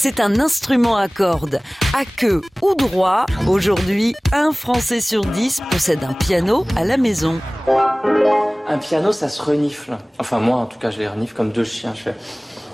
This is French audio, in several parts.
C'est un instrument à cordes, à queue ou droit. Aujourd'hui, un Français sur dix possède un piano à la maison. Un piano, ça se renifle. Enfin, moi, en tout cas, je les renifle comme deux chiens. Je, fais...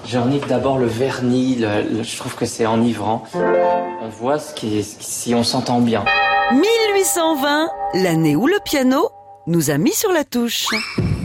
je renifle d'abord le vernis. le- le- je trouve que c'est enivrant. On voit ce qui est, si on s'entend bien. 1820, l'année où le piano nous a mis sur la touche.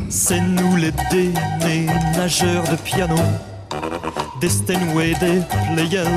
C'est nous les déménageurs de piano, des des Pleyel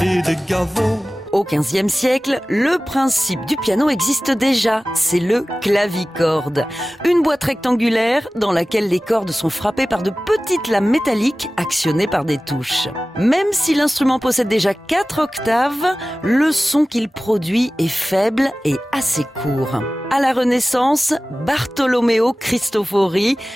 et des Gaveau. Au XVe siècle, le principe du piano existe déjà. C'est le clavicorde. Une boîte rectangulaire dans laquelle les cordes sont frappées par de petites lames métalliques actionnées par des touches. Même si l'instrument possède déjà quatre octaves, le son qu'il produit est faible et assez court. À la Renaissance, Bartolomeo Cristofori,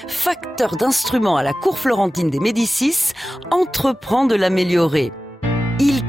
facteur d'instruments à la cour florentine des Médicis, entreprend de l'améliorer.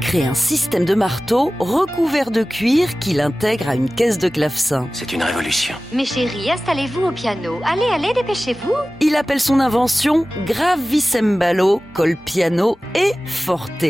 Il crée un système de marteau recouvert de cuir qu'il intègre à une caisse de clavecin. C'est une révolution. Mes chéris, installez-vous au piano. Allez, allez, dépêchez-vous. Il appelle son invention gravissembalo, col piano et forte.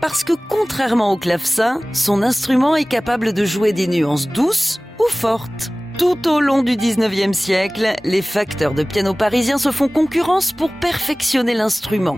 Parce que contrairement au clavecin, son instrument est capable de jouer des nuances douces ou fortes. Tout au long du 19e siècle, les facteurs de piano parisiens se font concurrence pour perfectionner l'instrument.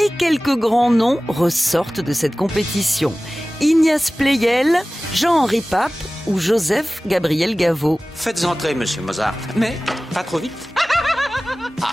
Et quelques grands noms ressortent de cette compétition. Ignace Pleyel, Jean-Henri Pape ou Joseph Gabriel Gaveau. Faites entrer, monsieur Mozart. Mais pas trop vite. Ah,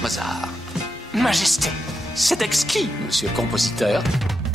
Mozart. Majesté. C'est exquis, monsieur le compositeur.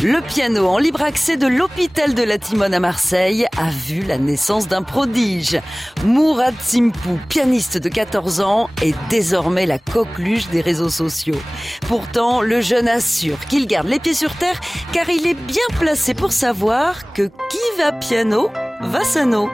Le piano en libre accès de l'hôpital de la Timone à Marseille a vu la naissance d'un prodige. Mourad Simpou, pianiste de 14 ans, est désormais la coqueluche des réseaux sociaux. Pourtant, le jeune assure qu'il garde les pieds sur terre car il est bien placé pour savoir que qui va piano va sano.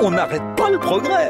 On n'arrête pas le progrès.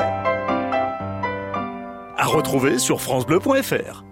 À retrouver sur francebleu.fr.